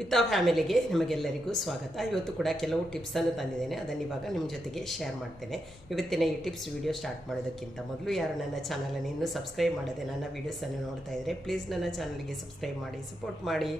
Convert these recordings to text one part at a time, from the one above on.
ವಿತಾ ಫ್ಯಾಮಿಲಿಗೆ ನಿಮಗೆಲ್ಲರಿಗೂ ಸ್ವಾಗತ. ಇವತ್ತು ಕೂಡ ಕೆಲವು ಟಿಪ್ಸನ್ನು ತಂದಿದ್ದೇನೆ. ಅದನ್ನು ಇವಾಗ ನಿಮ್ಮ ಜೊತೆಗೆ ಶೇರ್ ಮಾಡ್ತೇನೆ. ಇವತ್ತಿನ ಈ ಟಿಪ್ಸ್ ವಿಡಿಯೋ ಸ್ಟಾರ್ಟ್ ಮಾಡೋದಕ್ಕಿಂತ ಮೊದಲು ಯಾರು ನನ್ನ ಚಾನಲನ್ನು ಇನ್ನೂ ಸಬ್ಸ್ಕ್ರೈಬ್ ಮಾಡದೆ ನನ್ನ ವೀಡಿಯೋಸನ್ನು ನೋಡ್ತಾ ಇದ್ದರೆ ಪ್ಲೀಸ್ ನನ್ನ ಚಾನಲ್ಗೆ ಸಬ್ಸ್ಕ್ರೈಬ್ ಮಾಡಿ ಸಪೋರ್ಟ್ ಮಾಡಿ.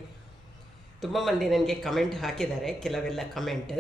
ತುಂಬ ಮಂದಿ ನನಗೆ ಕಮೆಂಟ್ ಹಾಕಿದ್ದಾರೆ. ಕೆಲವೆಲ್ಲ ಕಮೆಂಟ್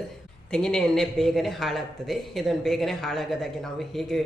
ತೆಂಗಿನ ಎಣ್ಣೆ ಬೇಗನೆ ಹಾಳಾಗ್ತದೆ. ಇದನ್ನು ಬೇಗನೆ ಹಾಳಾಗದಾಗೆ ನಾವು ಹೇಗೆ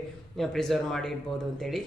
ಪ್ರಿಸರ್ವ್ ಮಾಡಿ ಇಡ್ಬೋದು ಅಂತೇಳಿ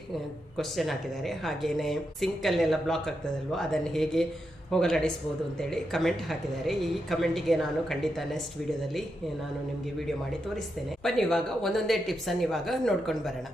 ಕ್ವಶನ್ ಹಾಕಿದ್ದಾರೆ. ಹಾಗೆಯೇ ಸಿಂಕಲ್ಲೆಲ್ಲ ಬ್ಲಾಕ್ ಆಗ್ತದಲ್ವ? ಅದನ್ನು ಹೇಗೆ ಹೋಗಲಾಡಿಸ್ಬೋದು ಅಂತೇಳಿ ಕಮೆಂಟ್ ಹಾಕಿದ್ದಾರೆ. ಈ ಕಮೆಂಟಿಗೆ ನಾನು ಖಂಡಿತ ನೆಕ್ಸ್ಟ್ ವಿಡಿಯೋದಲ್ಲಿ ನಾನು ನಿಮಗೆ ವಿಡಿಯೋ ಮಾಡಿ ತೋರಿಸ್ತೇನೆ. ಬನ್ನಿ, ಇವಾಗ ಒಂದೊಂದೇ ಟಿಪ್ಸನ್ನು ಇವಾಗ ನೋಡ್ಕೊಂಡು ಬರೋಣ.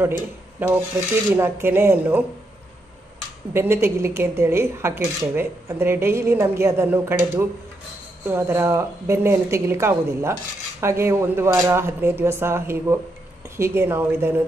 ನೋಡಿ, ನಾವು ಪ್ರತಿದಿನ ಕೆನೆಯನ್ನು ಬೆನ್ನೆ ತೆಗಿಲಿಕ್ಕೆ ಅಂತೇಳಿ ಹಾಕಿಡ್ತೇವೆ ಅಂದರೆ ಡೈಲಿ ನಮಗೆ ಅದನ್ನು ಕಡೆದು, ಅದರ ಬೆನ್ನೆಯನ್ನು ತೆಗಿಲಿಕ್ಕೆ ಆಗೋದಿಲ್ಲ. ಹಾಗೆ ಒಂದು ವಾರ, ಹದಿನೈದು ದಿವಸ ಹೀಗೋ, ಹೀಗೆ ನಾವು ಇದನ್ನು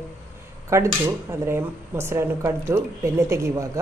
ಕಡಿದು, ಅಂದರೆ ಮೊಸರನ್ನು ಕಡಿದು ಬೆನ್ನೆ ತೆಗೆಯುವಾಗ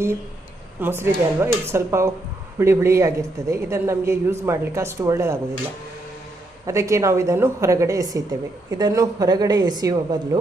ಈ ಮೊಸರಿದೆ ಅಲ್ವಾ, ಇದು ಸ್ವಲ್ಪ ಹುಳಿ ಹುಳಿಯಾಗಿರ್ತದೆ. ಇದನ್ನು ನಮಗೆ ಯೂಸ್ ಮಾಡಲಿಕ್ಕೆ ಅಷ್ಟು ಒಳ್ಳೆಯದಾಗೋದಿಲ್ಲ ಅದಕ್ಕೆ ನಾವು ಇದನ್ನು ಹೊರಗಡೆ ಎಸೆಯುತ್ತೇವೆ ಇದನ್ನು ಹೊರಗಡೆ ಎಸೆಯುವ ಬದಲು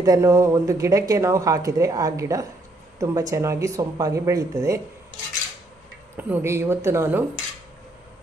ಇದನ್ನು ಒಂದು ಗಿಡಕ್ಕೆ ನಾವು ಹಾಕಿದರೆ ಆ ಗಿಡ ತುಂಬ ಚೆನ್ನಾಗಿ ಸೊಂಪಾಗಿ ಬೆಳೆಯುತ್ತದೆ ನೋಡಿ, ಇವತ್ತು ನಾನು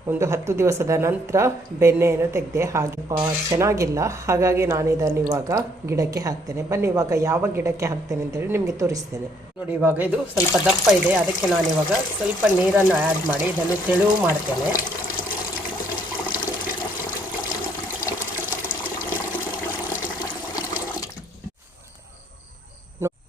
ಒಂದು ಹತ್ತು ದಿವಸದ ನಂತರ ಬೆಣ್ಣೆಯನ್ನು ತೆಗೆದೆ ಹಾಗೆ ಚೆನ್ನಾಗಿಲ್ಲ. ಹಾಗಾಗಿ ನಾನು ಇದನ್ನು ಇವಾಗ ಗಿಡಕ್ಕೆ ಹಾಕ್ತೇನೆ. ಬನ್ನಿ, ಇವಾಗ ಯಾವ ಗಿಡಕ್ಕೆ ಹಾಕ್ತೇನೆ ಅಂತೇಳಿ ನಿಮಗೆ ತೋರಿಸ್ತೇನೆ. ನೋಡಿ, ಇವಾಗ ಇದು ಸ್ವಲ್ಪ ದಪ್ಪ ಇದೆ. ಅದಕ್ಕೆ ನಾನು ಇವಾಗ ಸ್ವಲ್ಪ ನೀರನ್ನು ಆ್ಯಡ್ ಮಾಡಿ ಇದನ್ನು ತೆಳುವು ಮಾಡ್ತೇನೆ.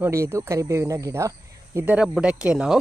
ನೋಡಿ, ಇದು ಕರಿಬೇವಿನ ಗಿಡ. ಇದರ ಬುಡಕ್ಕೆ ನಾವು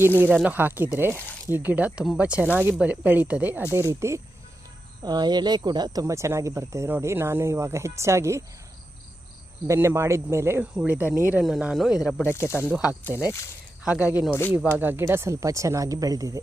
ಈ ನೀರನ್ನು ಹಾಕಿದರೆ ಈ ಗಿಡ ತುಂಬ ಚೆನ್ನಾಗಿ ಬೆಳೀತದೆ. ಅದೇ ರೀತಿ ಎಳೆ ಕೂಡ ತುಂಬ ಚೆನ್ನಾಗಿ ಬರ್ತದೆ. ನೋಡಿ, ನಾನು ಇವಾಗ ಹೆಚ್ಚಾಗಿ ಬೆಣ್ಣೆ ಮಾಡಿದ ಮೇಲೆ ಉಳಿದ ನೀರನ್ನು ನಾನು ಇದರ ಬುಡಕ್ಕೆ ತಂದು ಹಾಕ್ತೇನೆ. ಹಾಗಾಗಿ ನೋಡಿ, ಇವಾಗ ಗಿಡ ಸ್ವಲ್ಪ ಚೆನ್ನಾಗಿ ಬೆಳೆದಿದೆ.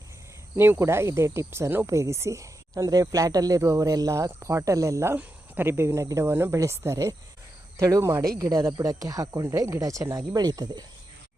ನೀವು ಕೂಡ ಇದೇ ಟಿಪ್ಸನ್ನು ಉಪಯೋಗಿಸಿ. ಅಂದರೆ ಫ್ಲ್ಯಾಟಲ್ಲಿರುವವರೆಲ್ಲ ಪಾಟಲ್ಲೆಲ್ಲ ಕರಿಬೇವಿನ ಗಿಡವನ್ನು ಬೆಳೆಸ್ತಾರೆ. ತೆಳು ಮಾಡಿ ಗಿಡದ ಬುಡಕ್ಕೆ ಹಾಕ್ಕೊಂಡ್ರೆ ಗಿಡ ಚೆನ್ನಾಗಿ ಬೆಳೀತದೆ.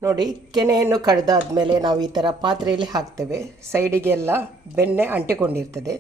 ನೋಡಿ, ಕೆನೆಯನ್ನು ಕಡ್ದಾದ್ಮೇಲೆ ನಾವು ಈ ಥರ ಪಾತ್ರೆಯಲ್ಲಿ ಹಾಕ್ತೇವೆ. ಸೈಡಿಗೆಲ್ಲ ಬೆಣ್ಣೆ ಅಂಟಿಕೊಂಡಿರ್ತದೆ.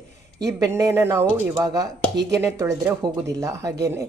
ಈ ಬೆಣ್ಣೆಯನ್ನು ನಾವು ಇವಾಗ ಹೀಗೇ ತೊಳೆದ್ರೆ ಹೋಗೋದಿಲ್ಲ. ಹಾಗೆಯೇ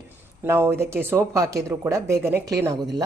ನಾವು ಇದಕ್ಕೆ ಸೋಪ್ ಹಾಕಿದರೂ ಕೂಡ ಬೇಗನೆ ಕ್ಲೀನ್ ಆಗೋದಿಲ್ಲ.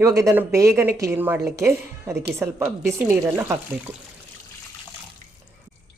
ಇವಾಗ ಇದನ್ನು ಬೇಗನೆ ಕ್ಲೀನ್ ಮಾಡಲಿಕ್ಕೆ ಅದಕ್ಕೆ ಸ್ವಲ್ಪ ಬಿಸಿ ನೀರನ್ನು ಹಾಕಬೇಕು.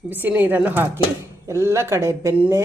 ಬಿಸಿ ನೀರನ್ನು ಹಾಕಿ ಎಲ್ಲ ಕಡೆ ಬೆಣ್ಣೆ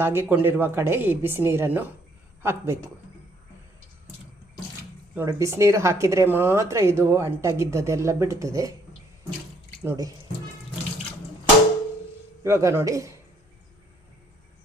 ತಾಗಿಕೊಂಡಿರುವ ಕಡೆ ಈ ಬಿಸಿ ನೀರನ್ನು ಹಾಕಬೇಕು. ನೋಡಿ, ಬಿಸಿನೀರು ಹಾಕಿದರೆ ಮಾತ್ರ ಇದು ಅಂಟಾಗಿದ್ದದೆಲ್ಲ ಬಿಡ್ತದೆ. ನೋಡಿ. ಇವಾಗ ನೋಡಿ.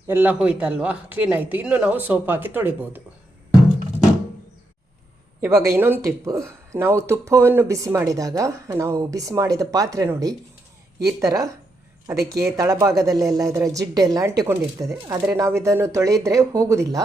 ಎಲ್ಲ ಹೋಯ್ತಲ್ವಾ? ಕ್ಲೀನ್ ಆಯಿತು. ಇನ್ನು ನಾವು ಸೋಪ್ ಹಾಕಿ ತೊಳಿಬೋದು. ಇವಾಗ ಇನ್ನೊಂದು ಟಿಪ್ ನಾವು ತುಪ್ಪವನ್ನು ಬಿಸಿ ಮಾಡಿದಾಗ, ನಾವು ಬಿಸಿ ಮಾಡಿದ ಪಾತ್ರೆ ನೋಡಿ, ಈ ಥರ ಅದಕ್ಕೆ ತಳಭಾಗದಲ್ಲೆಲ್ಲ ಇದರ ಜಿಡ್ಡೆಲ್ಲ ಅಂಟಿಕೊಂಡಿರ್ತದೆ. ಆದರೆ ನಾವು ಇದನ್ನು ತೊಳೆಯಿದ್ರೆ ಹೋಗುವುದಿಲ್ಲ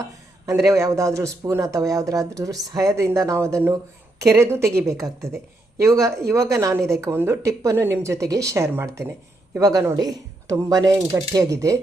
ಅಂದರೆ ಯಾವುದಾದ್ರೂ ಸ್ಪೂನ್ ಅಥವಾ ಯಾವುದಾದ್ರೂ ಸಹಾಯದಿಂದ ನಾವು ಅದನ್ನು ಕೆರೆದು ತೆಗಿಬೇಕಾಗ್ತದೆ. ಇವಾಗ ಇವಾಗ ನಾನು ಇದಕ್ಕೆ ಒಂದು ಟಿಪ್ಪನ್ನು ನಿಮ್ಮ ಜೊತೆಗೆ ಶೇರ್ ಮಾಡ್ತೇನೆ. ಇವಾಗ ನೋಡಿ ತುಂಬಾ ಗಟ್ಟಿಯಾಗಿದೆ.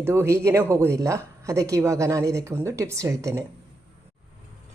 ಇದು ಹೀಗೇ ಹೋಗೋದಿಲ್ಲ. ಅದಕ್ಕೆ ಇವಾಗ ನಾನು ಇದಕ್ಕೆ ಒಂದು ಟಿಪ್ಸ್ ಹೇಳ್ತೇನೆ.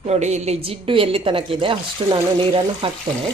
ನೋಡಿ, ಇಲ್ಲಿ ಜಿಡ್ಡು ಎಲ್ಲಿ ತನಕ ಇದೆ ಅಷ್ಟು ನಾನು ನೀರನ್ನು ಹಾಕ್ತೇನೆ.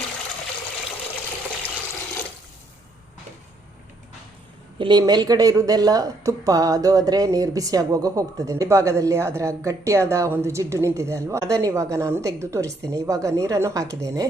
ಇಲ್ಲಿ ಮೇಲ್ಗಡೆ ಇರುವುದೆಲ್ಲ ತುಪ್ಪ, ಅದು ಆದರೆ ನೀರು ಬಿಸಿ ಆಗುವಾಗ ಹೋಗ್ತದೆ. ಈ ಭಾಗದಲ್ಲಿ ಅದರ ಗಟ್ಟಿಯಾದ ಒಂದು ಜಿಡ್ಡು ನಿಂತಿದೆ ಅಲ್ವಾ? ಅದನ್ನು ಇವಾಗ ನಾನು ತೆಗೆದು ತೋರಿಸ್ತೇನೆ. ಇವಾಗ ನೀರನ್ನು ಹಾಕಿದ್ದೇನೆ.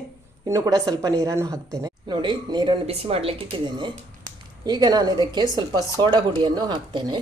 ಇನ್ನು ಕೂಡ ಸ್ವಲ್ಪ ನೀರನ್ನು ಹಾಕ್ತೇನೆ. ನೋಡಿ, ನೀರನ್ನು ಬಿಸಿ ಮಾಡಲಿಕ್ಕೆ ಇಟ್ಟಿದ್ದೇನೆ. ಈಗ ನಾನು ಇದಕ್ಕೆ ಸ್ವಲ್ಪ ಸೋಡಾ ಹುಡಿಯನ್ನು ಹಾಕ್ತೇನೆ.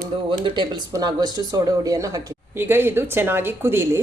ಒಂದು ಒಂದು ಟೇಬಲ್ ಸ್ಪೂನ್ ಆಗುವಷ್ಟು ಸೋಡಾ ಹುಡಿಯನ್ನು ಹಾಕಿ. ಈಗ ಇದು ಚೆನ್ನಾಗಿ ಕುದೀಲಿ.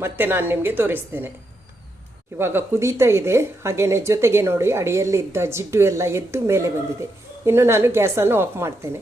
ಮತ್ತೆ ನಾನು ನಿಮಗೆ ತೋರಿಸ್ತೇನೆ. ಇವಾಗ ಕುದೀತಾ ಇದೆ. ಹಾಗೆಯೇ ಜೊತೆಗೆ ನೋಡಿ ಅಡಿಯಲ್ಲಿ ಇದ್ದ ಜಿಡ್ಡು ಎಲ್ಲ ಎದ್ದು ಮೇಲೆ ಬಂದಿದೆ. ಇನ್ನು ನಾನು ಗ್ಯಾಸನ್ನು ಆಫ್ ಮಾಡ್ತೇನೆ.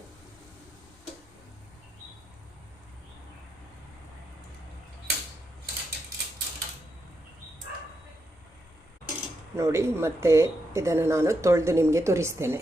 ನೋಡಿ, ಮತ್ತೆ ಇದನ್ನು ನಾನು ತೊಳೆದು ನಿಮಗೆ ತೋರಿಸ್ತೇನೆ.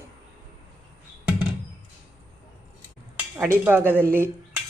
ಅಡಿಭಾಗದಲ್ಲಿ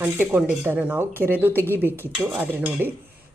ಅಂಟಿಕೊಂಡಿದ್ದನ್ನು ನಾವು ಕೆರೆದು ತೆಗಿಬೇಕಿತ್ತು. ಆದರೆ ನೋಡಿ,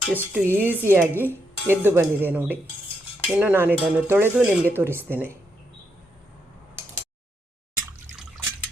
ಎಷ್ಟು ಈಸಿಯಾಗಿ ಎದ್ದು ಬಂದಿದೆ ನೋಡಿ. ಇನ್ನು ನಾನು ಇದನ್ನು ತೊಳೆದು ನಿಮಗೆ ತೋರಿಸ್ತೇನೆ.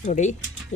ನೋಡಿ,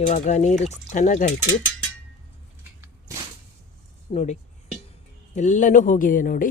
ಇವಾಗ ನೀರು ತನಗಾಯಿತು. ನೋಡಿ, ಎಲ್ಲನೂ ಹೋಗಿದೆ ನೋಡಿ.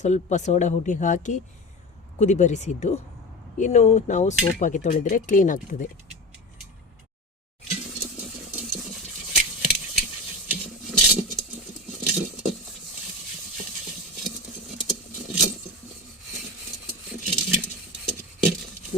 ಸ್ವಲ್ಪ ಸೋಡಾ ಹುಡಿ ಹಾಕಿ ಕುದಿ ಬರಿಸಿದ್ದು. ಇನ್ನು ನಾವು ಸೋಪಾಗಿ ತೊಳೆದರೆ ಕ್ಲೀನ್ ಆಗ್ತದೆ.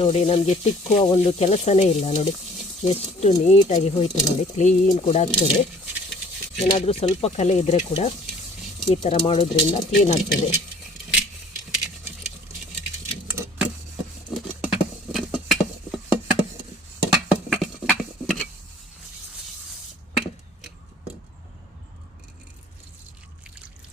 ನೋಡಿ, ನಮಗೆ ತಿಕ್ಕುವ ಒಂದು ಕೆಲಸನೇ ಇಲ್ಲ ನೋಡಿ. ಎಷ್ಟು ನೀಟಾಗಿ ಹೋಯಿತು ನೋಡಿ, ಕ್ಲೀನ್ ಕೂಡ ಆಗ್ತದೆ. ಏನಾದರೂ ಸ್ವಲ್ಪ ಕಲೆ ಇದ್ದರೆ ಕೂಡ ಈ ಥರ ಮಾಡೋದ್ರಿಂದ ಕ್ಲೀನ್ ಆಗ್ತದೆ.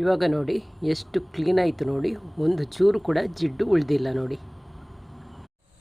ಇವಾಗ ನೋಡಿ, ಎಷ್ಟು ಕ್ಲೀನ್ ಆಯಿತು ನೋಡಿ. ಒಂದು ಚೂರು ಕೂಡ ಜಿಡ್ಡು ಉಳಿದಿಲ್ಲ ನೋಡಿ.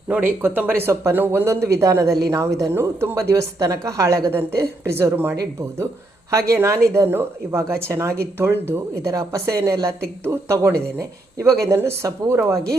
ನೋಡಿ, ಕೊತ್ತಂಬರಿ ಸೊಪ್ಪನ್ನು ಒಂದೊಂದು ವಿಧಾನದಲ್ಲಿ ನಾವು ಇದನ್ನು ತುಂಬ ದಿವಸ ತನಕ ಹಾಳಾಗದಂತೆ ಪ್ರಿಸರ್ವ್ ಮಾಡಿ ಇಡ್ಬೋದು ಹಾಗೆ ನಾನಿದನ್ನು ಇವಾಗ ಚೆನ್ನಾಗಿ ತೊಳೆದು, ಇದರ ಪಸೆಯನ್ನೆಲ್ಲ ತೆಗೆದು ತಗೊಂಡಿದ್ದೇನೆ. ಇವಾಗ ಇದನ್ನು ಸಪೂರವಾಗಿ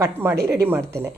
ಕಟ್ ಮಾಡಿ ರೆಡಿ ಮಾಡ್ತೇನೆ.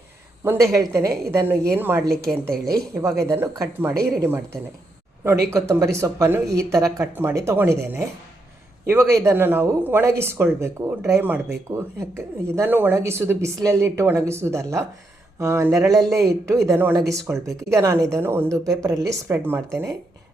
ಮುಂದೆ ಹೇಳ್ತೇನೆ, ಇದನ್ನು ಏನು ಮಾಡಲಿಕ್ಕೆ ಅಂತ ಹೇಳಿ. ಇವಾಗ ಇದನ್ನು ಕಟ್ ಮಾಡಿ ರೆಡಿ ಮಾಡ್ತೇನೆ. ನೋಡಿ, ಕೊತ್ತಂಬರಿ ಸೊಪ್ಪನ್ನು ಈ ಥರ ಕಟ್ ಮಾಡಿ ತೊಗೊಂಡಿದ್ದೇನೆ. ಇವಾಗ ಇದನ್ನು ನಾವು ಒಣಗಿಸ್ಕೊಳ್ಬೇಕು ಡ್ರೈ ಮಾಡಬೇಕು. ಯಾಕೆ ಇದನ್ನು ಒಣಗಿಸೋದು ಬಿಸಿಲಲ್ಲಿಟ್ಟು ಒಣಗಿಸುವುದಲ್ಲ ನೆರಳಲ್ಲೇ ಇಟ್ಟು ಇದನ್ನು ಒಣಗಿಸ್ಕೊಳ್ಬೇಕು. ಈಗ ನಾನು ಇದನ್ನು ಒಂದು ಪೇಪರಲ್ಲಿ ಸ್ಪ್ರೆಡ್ ಮಾಡ್ತೇನೆ.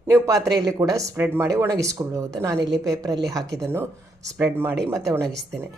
ನೀವು ಪಾತ್ರೆಯಲ್ಲಿ ಕೂಡ ಸ್ಪ್ರೆಡ್ ಮಾಡಿ ಒಣಗಿಸ್ಕೊಳ್ಬೋದು ನಾನಿಲ್ಲಿ ಪೇಪರಲ್ಲಿ ಹಾಕಿದನ್ನು ಸ್ಪ್ರೆಡ್ ಮಾಡಿ ಮತ್ತೆ ಒಣಗಿಸ್ತೇನೆ.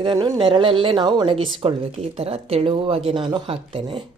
ಇದನ್ನು ನೆರಳಲ್ಲೇ ನಾವು ಒಣಗಿಸ್ಕೊಳ್ಬೇಕು. ಈ ಥರ ತೆಳುವಾಗಿ ನಾನು ಹಾಕ್ತೇನೆ.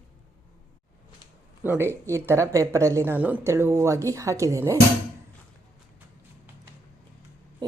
ನೋಡಿ, ಈ ಥರ ಪೇಪರಲ್ಲಿ ನಾನು ತೆಳುವಾಗಿ ಹಾಕಿದ್ದೇನೆ.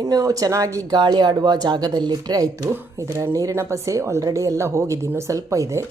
ಇನ್ನು ಚೆನ್ನಾಗಿ ಗಾಳಿ ಆಡುವ ಜಾಗದಲ್ಲಿಟ್ಟರೆ ಆಯಿತು. ಇದರ ನೀರಿನ ಪಸೆ ಆಲ್ರೆಡಿ ಎಲ್ಲ ಹೋಗಿದೆ, ಇನ್ನು ಸ್ವಲ್ಪ ಇದೆ.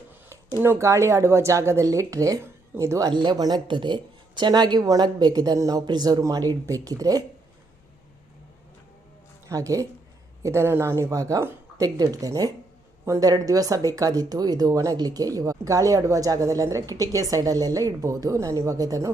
ಇನ್ನು ಗಾಳಿ ಆಡುವ ಜಾಗದಲ್ಲಿಟ್ಟರೆ ಇದು ಅಲ್ಲೇ ಒಣಗ್ತದೆ. ಚೆನ್ನಾಗಿ ಒಣಗಬೇಕು, ಇದನ್ನು ನಾವು ಪ್ರಿಸರ್ವ್ ಮಾಡಿ ಇಡಬೇಕಿದ್ರೆ. ಹಾಗೆ ಇದನ್ನು ನಾನಿವಾಗ ತೆಗೆದಿಡ್ತೇನೆ. ಒಂದೆರಡು ದಿವಸ ಬೇಕಾದಿತ್ತು ಇದು ಒಣಗಲಿಕ್ಕೆ. ಇವಾಗ ಗಾಳಿ ಆಡುವ ಜಾಗದಲ್ಲಿ ಅಂದರೆ ಕಿಟಕಿ ಸೈಡಲ್ಲೆಲ್ಲ ಇಡ್ಬೋದು. ನಾನು ಇವಾಗ ಇದನ್ನು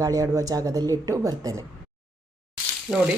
ಗಾಳಿ ಆಡುವ ಜಾಗದಲ್ಲಿ ಇಟ್ಟು ಬರ್ತೇನೆ. ನೋಡಿ,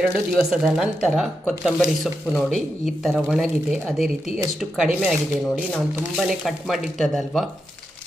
ಎರಡು ದಿವಸದ ನಂತರ ಕೊತ್ತಂಬರಿ ಸೊಪ್ಪು ನೋಡಿ, ಈ ಥರ ಒಣಗಿದೆ. ಅದೇ ರೀತಿ ಎಷ್ಟು ಕಡಿಮೆ ಆಗಿದೆ ನೋಡಿ. ನಾನು ತುಂಬಾ ಕಟ್ ಮಾಡಿಟ್ಟದಲ್ವಾ?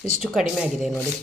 ಎಷ್ಟು ಕಡಿಮೆ ಆಗಿದೆ ನೋಡಿ.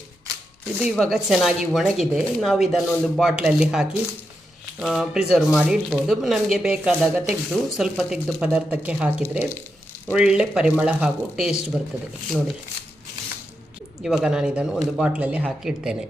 ಇದು ಇವಾಗ ಚೆನ್ನಾಗಿ ಒಣಗಿದೆ. ನಾವು ಇದನ್ನು ಒಂದು ಬಾಟ್ಲಲ್ಲಿ ಹಾಕಿ ಪ್ರಿಸರ್ವ್ ಮಾಡಿ ಇಡ್ಬೋದು. ನಮಗೆ ಬೇಕಾದಾಗ ತೆಗೆದು, ಸ್ವಲ್ಪ ತೆಗೆದು ಪದಾರ್ಥಕ್ಕೆ ಹಾಕಿದರೆ ಒಳ್ಳೆ ಪರಿಮಳ ಹಾಗೂ ಟೇಸ್ಟ್ ಬರ್ತದೆ. ನೋಡಿ. ಇವಾಗ ನಾನು ಇದನ್ನು ಒಂದು ಬಾಟ್ಲಲ್ಲಿ ಹಾಕಿ ಇಡ್ತೇನೆ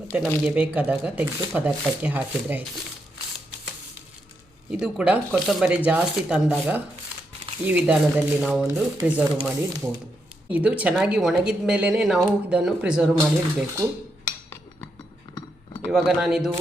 ಮತ್ತು ನಮಗೆ ಬೇಕಾದಾಗ ತೆಗೆದು ಪದಾರ್ಥಕ್ಕೆ ಹಾಕಿದರೆ ಆಯಿತು. ಇದು ಕೂಡ ಕೊತ್ತಂಬರಿ ಜಾಸ್ತಿ ತಂದಾಗ ಈ ವಿಧಾನದಲ್ಲಿ ನಾವೊಂದು ಪ್ರಿಸರ್ವ್ ಮಾಡಿ ಇಡ್ಬೋದು ಇದು ಚೆನ್ನಾಗಿ ಒಣಗಿದ ಮೇಲೇ ನಾವು ಇದನ್ನು ಪ್ರಿಸರ್ವ್ ಮಾಡಿ ಇಡಬೇಕು ಇವಾಗ ನಾನಿದು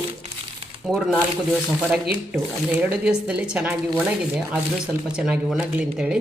ಮೂರು ನಾಲ್ಕು ದಿವಸ ಹೊರಗಿಟ್ಟು, ಅಂದರೆ ಎರಡು ದಿವಸದಲ್ಲಿ ಚೆನ್ನಾಗಿ ಒಣಗಿದೆ, ಆದರೂ ಸ್ವಲ್ಪ ಚೆನ್ನಾಗಿ ಒಣಗಲಿ ಅಂತೇಳಿ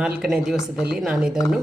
ನಾಲ್ಕನೇ ದಿವಸದಲ್ಲಿ ನಾನು ಇದನ್ನು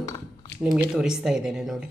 ನಿಮಗೆ ತೋರಿಸ್ತಾ ಇದ್ದೇನೆ ನೋಡಿ.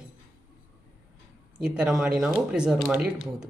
ಈ ಥರ ಮಾಡಿ ನಾವು ಪ್ರಿಸರ್ವ್ ಮಾಡಿ ಇಡ್ಬೋದು.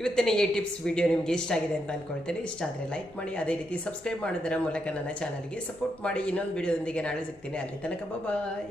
ಇವತ್ತಿನ ಈ ಟಿಪ್ಸ್ ವಿಡಿಯೋ ನಿಮಗೆ ಇಷ್ಟ ಆಗಿದೆ ಅಂತ ಅಂದ್ಕೊಳ್ತೇನೆ ಇಷ್ಟ ಆದರೆ ಲೈಕ್ ಮಾಡಿ, ಅದೇ ರೀತಿ ಸಬ್ಸ್ಕ್ರೈಬ್ ಮಾಡೋದರ ಮೂಲಕ ನನ್ನ ಚಾನಲ್ಗೆ ಸಪೋರ್ಟ್ ಮಾಡಿ. ಇನ್ನೊಂದು ವಿಡಿಯೋದೊಂದಿಗೆ ನಾಳೆ ಸಿಗ್ತೀನಿ. ಅಲ್ಲಿ ತನಕ ಬಾಯ್